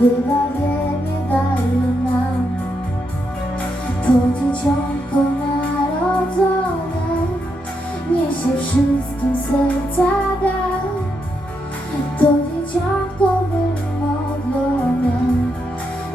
wybawienie daje nam. To dzieciątko narodzone niesie wszystkim serca dar. To dzieciątko wymodlone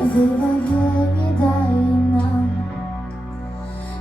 wybawienie daje nam.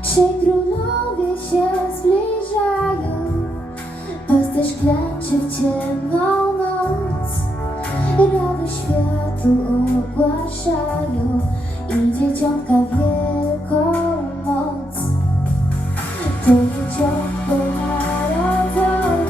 Trzej królowie się zbliżają, pasterz klęczy w ciemną noc. Radość światu ogłaszają i dzieciątka wielką moc. To dzieciątko narodzone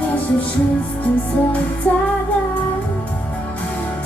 niesie wszystkim serca dar.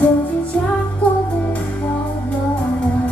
To dzieciątko wymodlone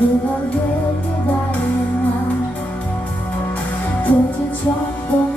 wybawienie daje nam. To dzieciątko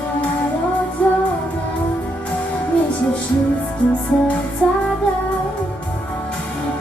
wszystkim serca dar.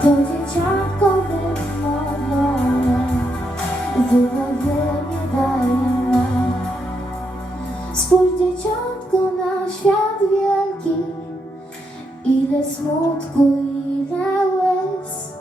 To dzieciątko wymodlone wybawienie daje nam. Spójrz dzieciątko na świat wielki, ile smutku, ile łez.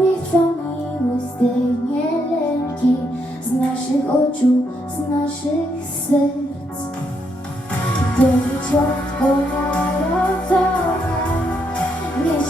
Niech Twa miłość zdejmie lęki z naszych oczu, z naszych serc. To dzieciątko narodzone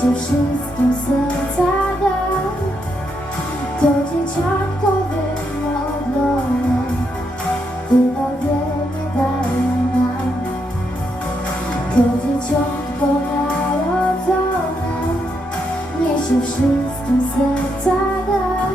niesie wszystkim serca dar. To dzieciątko wymodlone wybawienie daje nam. To dzieciątko narodzone niesie wszystkim serca dar.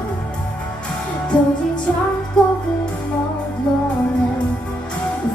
To dzieciątko wymodlone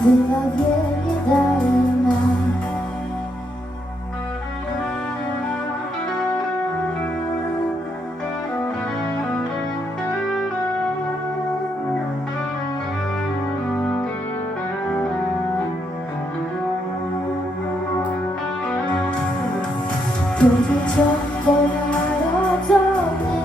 wybawienie To dzieciątko narodzone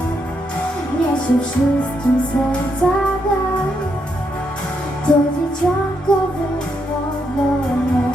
niesie wszystkim serca dar. To dzieciątko wymodlone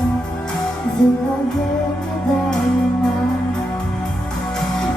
wybawienie daje nam.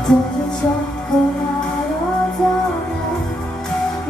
To dzieciątko narodzone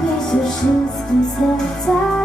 niesie wszystkim serca